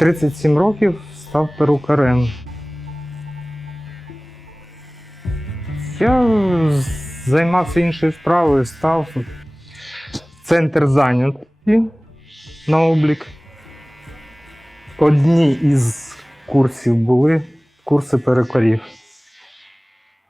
37 років став перукарем. Я займався іншою справою, став центр зайняті на облік. Одні із курсів були курси перукарів.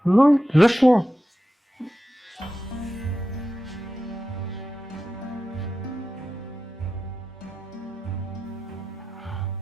Ну, зайшло.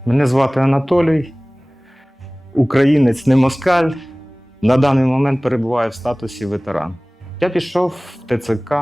Мене звати Анатолій, українець не москаль. На даний момент перебуваю в статусі ветеран. Я пішов в ТЦК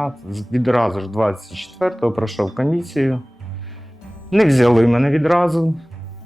відразу ж 24-го, пройшов комісію. Не взяли мене відразу,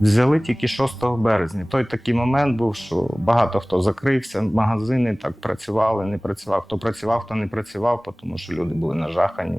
взяли тільки 6 березня. Той такий момент був, що багато хто закрився, магазини так працювали, не працював. Хто працював, хто не працював, тому що люди були нажахані,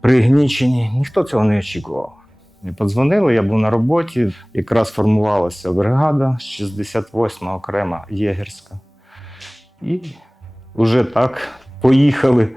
пригнічені. Ніхто цього не очікував. Мені подзвонили, я був на роботі. Якраз формувалася бригада 68 окрема єгерська. І вже так поїхали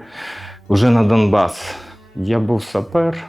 вже на Донбас. Я був сапер.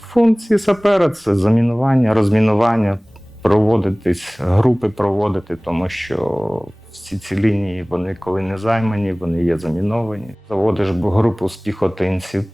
Функції сапера це замінування, розмінування, проводитись, групи проводити, тому що всі ці лінії, вони коли не займані, вони є заміновані. Заводиш групу з піхотинців,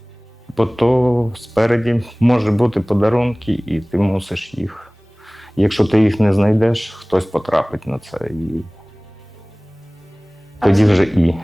бо то спереді може бути подарунки, і ти мусиш їх. Якщо ти їх не знайдеш, хтось потрапить на це. І тоді вже і.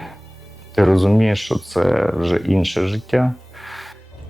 Ти розумієш, що це вже інше життя.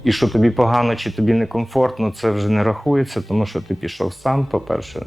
І що тобі погано чи тобі некомфортно, це вже не рахується, тому що ти пішов сам, по-перше.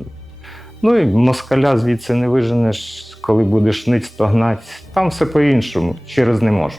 Ну і москаля звідси не виженеш, коли будеш нить, стогнати. Там все по-іншому, через не можу.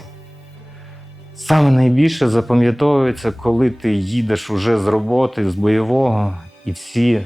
Саме найбільше запам'ятовується, коли ти їдеш уже з роботи, з бойового, і всі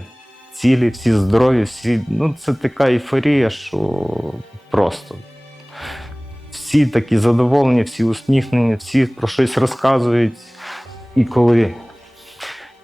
цілі, всі здорові, всі. Ну, це така ейфорія, що просто. Всі такі задоволені, всі усміхнені, всі про щось розказують. І коли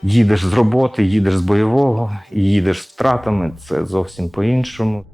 їдеш з роботи, їдеш з бойового, і їдеш з втратами, це зовсім по-іншому.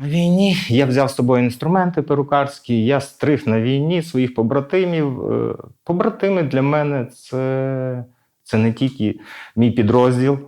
На війні я взяв з собою інструменти перукарські, я стриг на війні своїх побратимів. Е, Побратими для мене це, це не тільки мій підрозділ.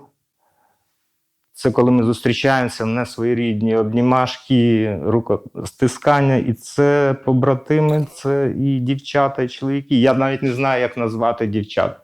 Це коли ми зустрічаємося, мене своєрідні обнімашки, рукостискання, і це побратими, це і дівчата, і чоловіки. Я навіть не знаю, як назвати дівчат.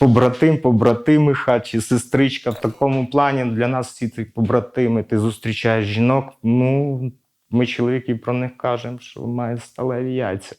Побратим, побратимиха чи сестричка в такому плані для нас всі ці побратими. Ти зустрічаєш жінок. Ну, ми, чоловіки, про них кажемо, що мають сталеві яйця.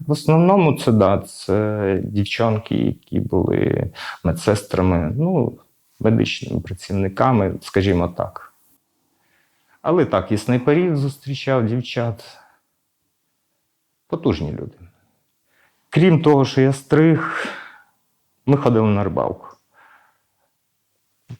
В основному це да, це дівчонки, які були медсестрами, ну, медичними працівниками, скажімо так. Але так, і снайперів зустрічав дівчат. Потужні люди. Крім того, що я стриг, ми ходили на рибалку.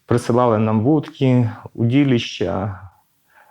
Присилали нам вудки, уділища,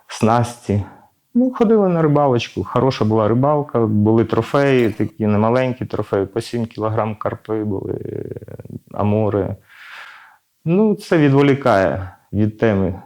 снасті. Ну, ходили на рибалочку. Хороша була рибалка, були трофеї, такі немаленькі трофеї, по 7 кілограм карпи були, амури. Ну, це відволікає від теми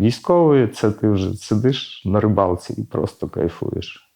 військової. Це ти вже сидиш на рибалці і просто кайфуєш.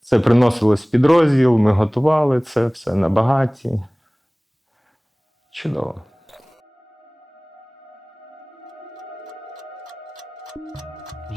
Це приносилось підрозділ, ми готували це все на багаті. Чудово.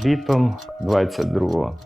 Літом 22-го.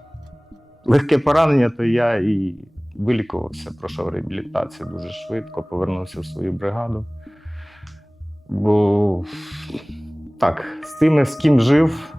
Легке поранення, то я і вилікувався, пройшов реабілітацію дуже швидко, повернувся в свою бригаду. Бо так, з тими, з ким жив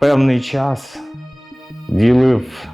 певний час, ділив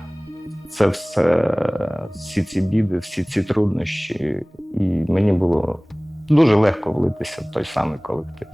це все, всі ці біди, всі ці труднощі, і мені було дуже легко влитися в той самий колектив.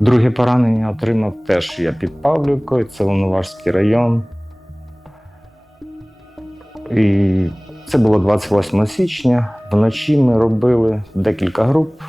Друге поранення отримав теж я під Павлівкою, це Волноважський район. І це було 28 січня. Вночі ми робили декілька груп,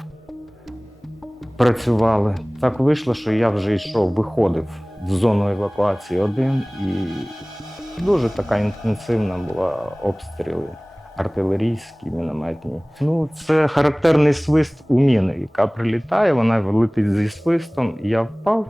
працювали. Так вийшло, що я вже йшов, виходив в зону евакуації один, і дуже така інтенсивна була обстріли артилерійські, мінометні. Ну, це характерний свист у міни, яка прилітає, вона летить зі свистом. Я впав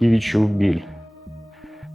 і відчув біль.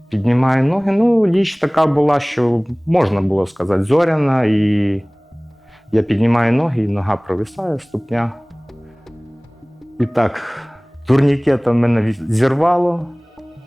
Піднімаю ноги. Ну, ніч така була, що можна було сказати, зоряна, і я піднімаю ноги, і нога провисає, ступня. І так, турнікетом мене зірвало,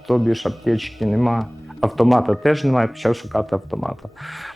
тобі ж аптечки нема. Автомата теж немає, почав шукати автомата.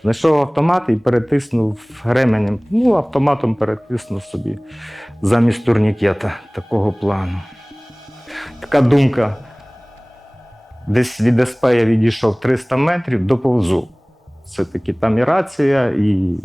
Знайшов автомат і перетиснув ременем. Ну, автоматом перетиснув собі замість турнікета такого плану. Така думка. Десь від СП я відійшов 300 метрів, доповзу. Все-таки там і рація, і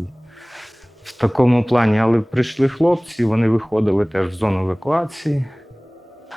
в такому плані. Але прийшли хлопці, вони виходили теж в зону евакуації,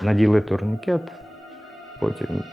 наділи турнікет, потім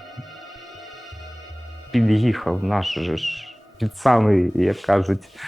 під'їхав наш же ж під самий, як кажуть,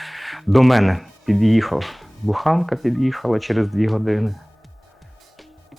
до мене під'їхав. Буханка під'їхала через дві години.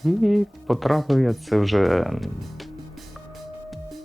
І потрапив я це вже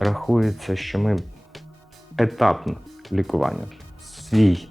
рахується, що ми етапне лікування. Свій,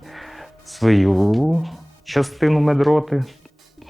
свою частину медроти.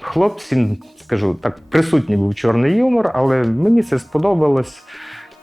Хлопці, скажу так, присутній був чорний юмор, але мені це сподобалось,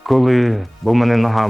коли, бо в мене нога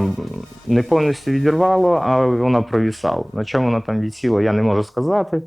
не повністю відірвало, а вона провісала. На чому вона там висіла, я не можу сказати.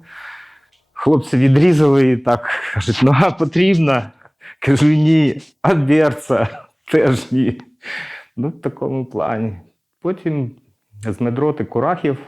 Хлопці відрізали і так кажуть, нога потрібна. Кажу, ні, а берца теж ні. Ну, в такому плані. Потім з медроти Курахів,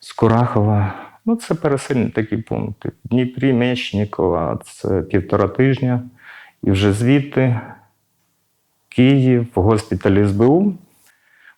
з Курахова. Ну, це пересильні такі пункти. Дніпрі, Мечникова, це півтора тижня. І вже звідти Київ, в госпіталі СБУ.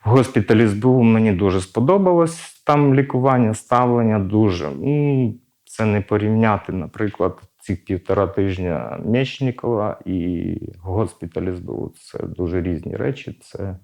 В госпіталі СБУ мені дуже сподобалось там лікування, ставлення дуже. Ну, Це не порівняти, наприклад, ці півтора тижня Мечникова і госпіталь СБУ. Це дуже різні речі. Це,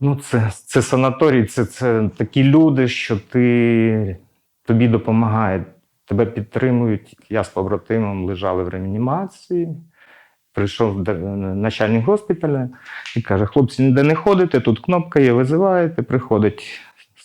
ну, це, це санаторій, це, це такі люди, що ти, тобі допомагають, тебе підтримують. Я з побратимом лежали в реанімації. Прийшов начальник госпіталя і каже: хлопці, ніде не ходите, тут кнопка є, визиваєте, приходить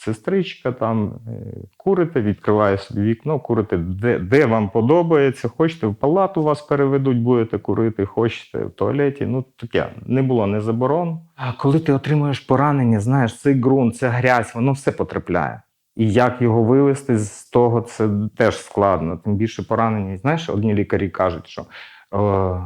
сестричка, там е, курите, відкриває собі вікно, курите, де, де вам подобається, хочете в палату вас переведуть, будете курити, хочете в туалеті. Ну, таке не було не заборон. А коли ти отримуєш поранення, знаєш, цей ґрунт, ця грязь, воно все потрапляє. І як його вивести з того, це теж складно. Тим більше поранення. Знаєш, одні лікарі кажуть, що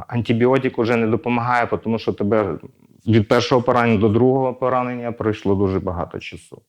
антибіотик вже не допомагає, тому що тебе від першого поранення до другого поранення пройшло дуже багато часу.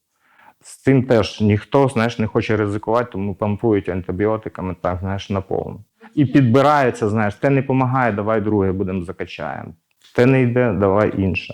З цим теж ніхто знаєш, не хоче ризикувати, тому помпують антибіотиками так, знаєш, наповну. І підбирається, знаєш, те не допомагає, давай друге будемо закачаємо. Те не йде, давай інше.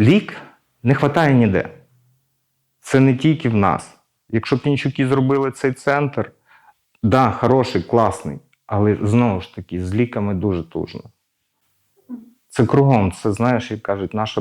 Лік не вистачає ніде. Це не тільки в нас. Якщо пінчуки зробили цей центр, да, хороший, класний, але знову ж таки, з ліками дуже тужно. Це кругом, це знаєш, як кажуть, наша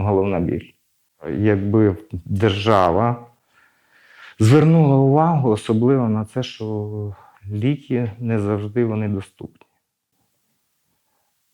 головна біль. Якби держава звернула увагу особливо на це, що ліки не завжди вони доступні.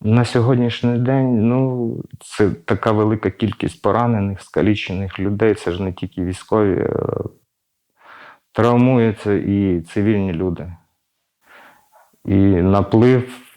На сьогоднішній день ну, це така велика кількість поранених, скалічених людей. Це ж не тільки військові, е, травмуються і цивільні люди. І наплив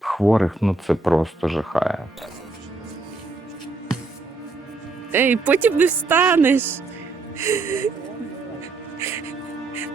хворих ну, це просто жахає. Ей, потім не встанеш.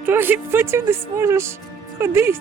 Толік, потім не зможеш ходити.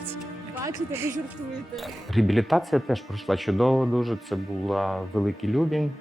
Бачите, ви жартуєте. Реабілітація теж пройшла чудово дуже. Це була великий Любінь.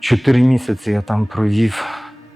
Чотири місяці я там провів.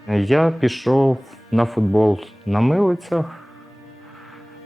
Я пішов на футбол на милицях.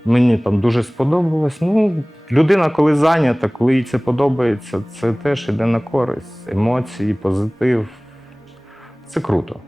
Мені там дуже сподобалось. Ну, людина, коли зайнята, коли їй це подобається, це теж іде на користь. Емоції, позитив. Це круто.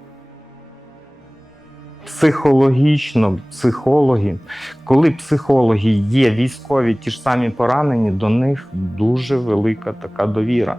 Психологічно, психологи, коли психологи є військові, ті ж самі поранені, до них дуже велика така довіра.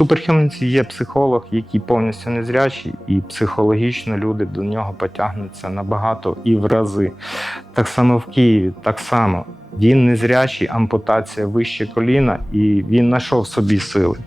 В є психолог, який повністю незрячий, і психологічно люди до нього потягнуться набагато і в рази. Так само в Києві, так само. Він незрячий, ампутація вище коліна, і він знайшов собі сили.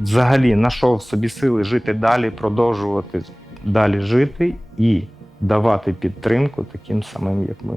Взагалі знайшов собі сили жити далі, продовжувати далі жити і давати підтримку таким самим, як ми.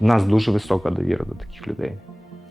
У нас дуже висока довіра до таких людей.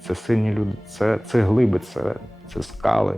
Це сильні люди, це, це глиби, це, це скали.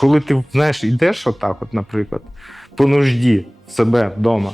Коли ти знаєш, йдеш отак, от, наприклад, по нужді себе вдома,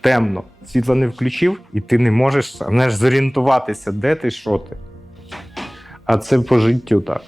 темно. Світло не включив, і ти не можеш знаєш, зорієнтуватися, де ти, що ти. А це по життю так.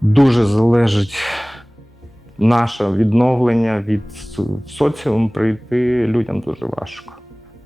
Дуже залежить наше відновлення від с- в соціум прийти людям дуже важко.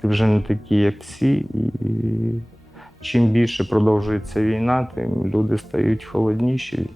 Ти вже не такий, як всі, і чим більше продовжується війна, тим люди стають холодніші.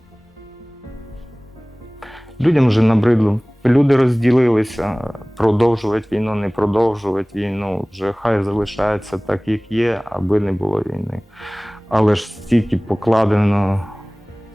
Людям вже набридло. Люди розділилися, продовжувати війну, не продовжувати війну. Вже хай залишається так, як є, аби не було війни. Але ж стільки покладено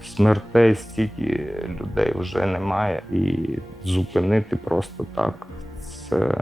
смертей, стільки людей вже немає. І зупинити просто так. Це,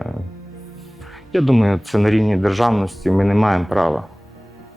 я думаю, це на рівні державності ми не маємо права.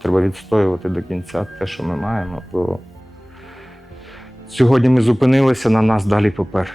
Треба відстоювати до кінця те, що ми маємо. Бо сьогодні ми зупинилися на нас далі попереду.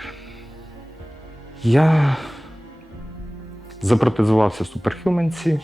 Я запротезувався в суперхюменці.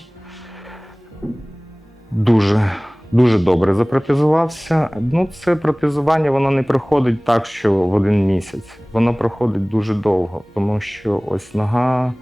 Дуже, дуже добре запротезувався. Ну, це протезування воно не проходить так, що в один місяць. Воно проходить дуже довго, тому що ось нога,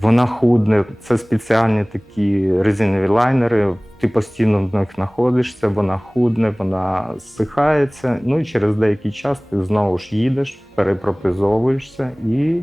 вона худне. Це спеціальні такі резинові лайнери. Ти постійно в них знаходишся, вона худне, вона зсихається. Ну і через деякий час ти знову ж їдеш, перепротезовуєшся і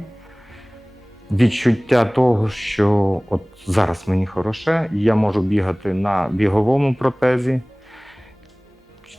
відчуття того, що от зараз мені хороше, я можу бігати на біговому протезі.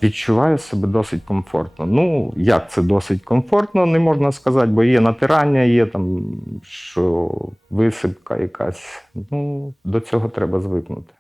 Відчуваю себе досить комфортно. Ну, як це досить комфортно, не можна сказати, бо є натирання, є там, що висипка якась. Ну, до цього треба звикнути.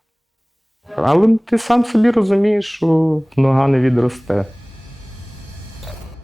Але ти сам собі розумієш, що нога не відросте.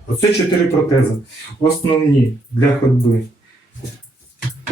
Оце чотири протези. Основні для ходьби.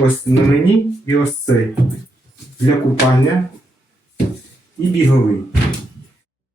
Ось на мені і ось цей. Для купання і біговий.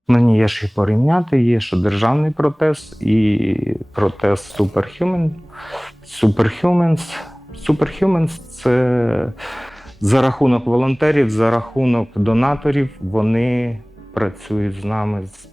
Мені є ще порівняти, є що державний протез і протез Superhuman. Superhumans. Superhumans це за рахунок волонтерів, за рахунок донаторів, вони працюють з нами з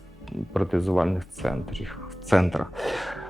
протезувальних центрів, центрах.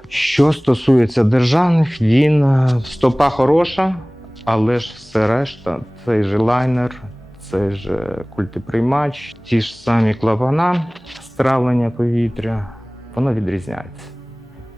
Що стосується державних, він е, стопа хороша, але ж все решта, цей же лайнер, цей же культиприймач, ті ж самі клапана стравлення повітря, воно відрізняється.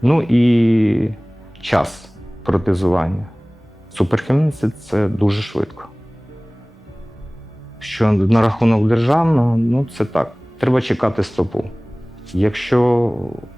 Ну і час протезування. Суперхімниці це дуже швидко. Що на рахунок державного, ну це так. Треба чекати стопу. Якщо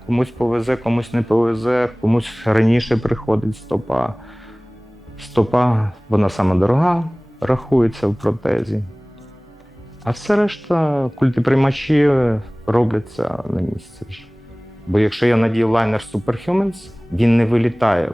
комусь повезе, комусь не повезе, комусь раніше приходить стопа. Стопа, вона сама дорога, рахується в протезі. А все решта культиприймачі робляться на місці вже. Бо якщо я надію лайнер Superhumans, він не вилітає.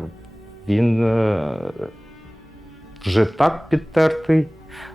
Він е, вже так підтертий,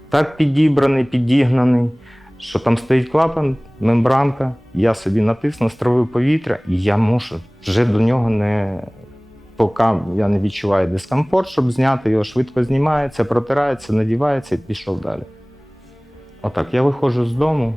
так підібраний, підігнаний, що там стоїть клапан, мембранка, я собі натисну, стравив повітря, і я можу вже до нього не. Поки я не відчуваю дискомфорт, щоб зняти, його швидко знімається, протирається, надівається і пішов далі. Отак, я виходжу з дому,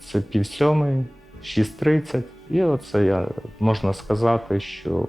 це пів сьомої, 6.30, і оце я можна сказати, що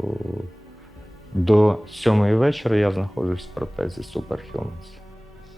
до сьомої вечора я знаходжусь в протезі Superhumans.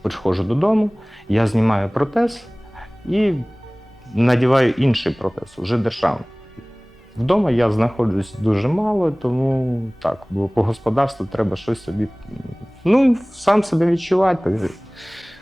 Приходжу додому, я знімаю протез і надіваю інший протез, вже державний. Вдома я знаходжусь дуже мало, тому так, бо по господарству треба щось собі. Ну, сам себе відчувати,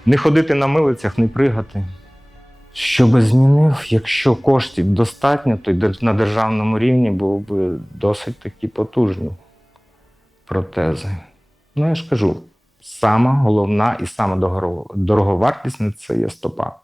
не ходити на милицях, не пригати. Що би змінив, якщо коштів достатньо, то й на державному рівні був би досить такі потужні протези. Ну, я ж кажу, сама головна і сама дорого- дороговартісна це є стопа.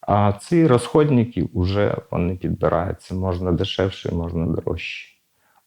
А ці розходники вже вони підбираються, можна дешевше, можна дорожче.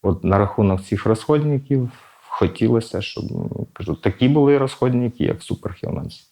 От на рахунок цих розходників хотілося, щоб ну, кажу, такі були розходники, як Superhumans.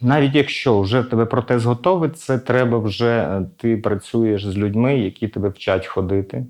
Навіть якщо вже тебе протез готовий, це треба вже е, ти працюєш з людьми, які тебе вчать ходити,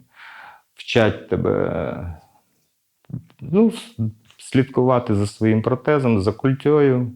вчать тебе ну, слідкувати за своїм протезом, за культьою.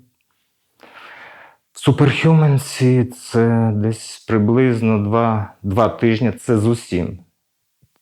В Суперхюменсі це десь приблизно два, два тижні. Це з усім.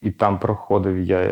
І там проходив я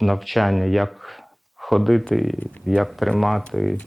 навчання, як ходити, як тримати,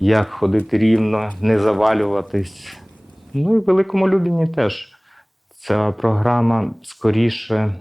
як ходити рівно, не завалюватись. Ну і в Великому Любіні теж. Ця програма скоріше.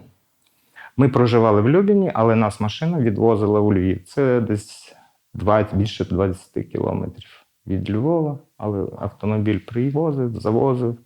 Ми проживали в Любіні, але нас машина відвозила у Львів. Це десь 20, більше 20 кілометрів від Львова, але автомобіль привозив, завозив.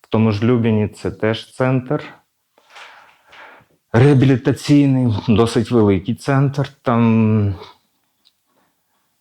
В тому ж Любіні це теж центр. Реабілітаційний, досить великий центр. Там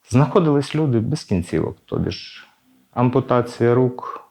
знаходились люди без кінцівок, тобі ж ампутація рук,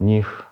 ніг.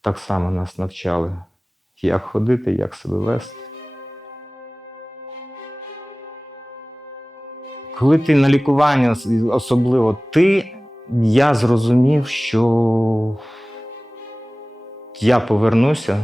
Так само нас навчали, як ходити, як себе вести. Коли ти на лікування, особливо ти, я зрозумів, що я повернуся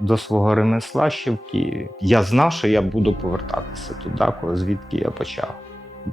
до свого ремесла ще в Києві. Я знав, що я буду повертатися туди, звідки я почав.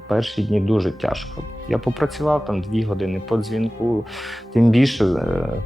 Перші дні дуже тяжко. Я попрацював там дві години по дзвінку. Тим більше е,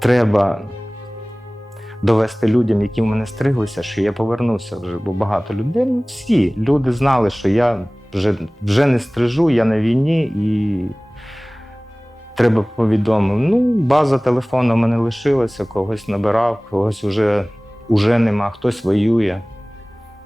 треба довести людям, які в мене стриглися, що я повернувся вже, бо багато людей. ну, Всі люди знали, що я вже, вже не стрижу, я на війні і треба повідомив. Ну, база телефону в мене лишилася, когось набирав, когось вже, уже нема, хтось воює.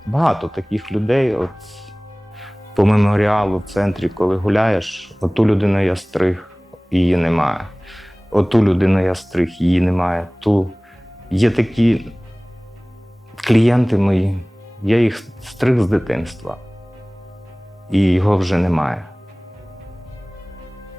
Багато таких людей. От, по меморіалу в центрі, коли гуляєш, оту людину я стриг, її немає. Оту людину я стриг, її немає. Ту. Є такі клієнти мої, я їх стриг з дитинства, і його вже немає.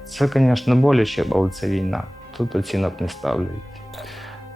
Це, звісно, боляче, але це війна. Тут оцінок не ставлять.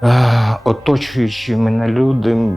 Е, Оточуючи мене люди,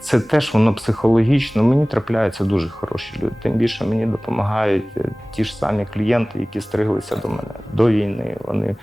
це теж воно психологічно. Мені трапляються дуже хороші люди. Тим більше мені допомагають е, ті ж самі клієнти, які стриглися до мене до війни. Вони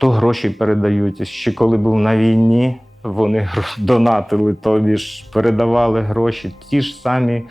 то гроші передають. Ще коли був на війні, вони донатили, тобі ж передавали гроші. Ті ж самі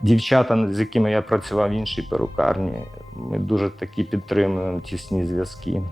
дівчата, з якими я працював в іншій перукарні. Ми дуже такі підтримуємо тісні зв'язки.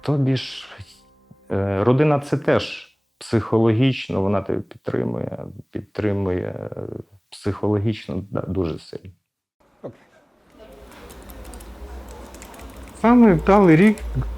Тобі ж е, родина це теж психологічно, вона тебе підтримує, підтримує е, психологічно дуже сильно. Саме вдалий рік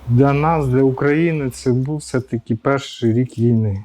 для нас, для України, це був все-таки перший рік війни.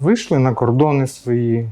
Вийшли на кордони свої,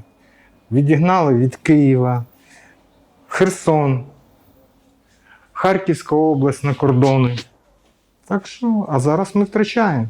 відігнали від Києва, Херсон, Харківська область на кордони. Так що, а зараз ми втрачаємо.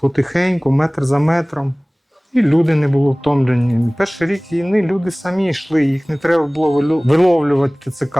Потихеньку, метр за метром. І люди не були втомлені. Перший рік війни люди самі йшли, їх не треба було виловлювати ТЦК.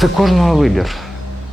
Це кожного вибір.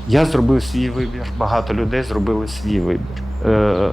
Я зробив свій вибір, багато людей зробили свій вибір. Е,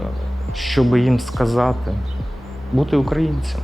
щоб їм сказати, бути українцем.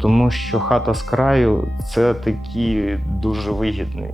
Тому що хата з краю це такий дуже вигідні,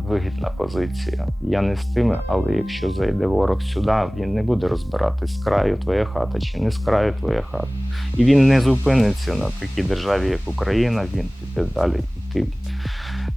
вигідна позиція. Я не з тими, але якщо зайде ворог сюди, він не буде розбирати з краю твоя хата чи не з краю твоя хата. І він не зупиниться на такій державі, як Україна, він піде далі. І ти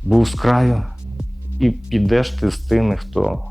був з краю, і підеш ти з тими, хто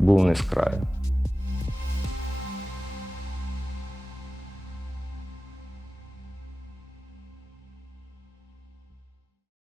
був не з краю.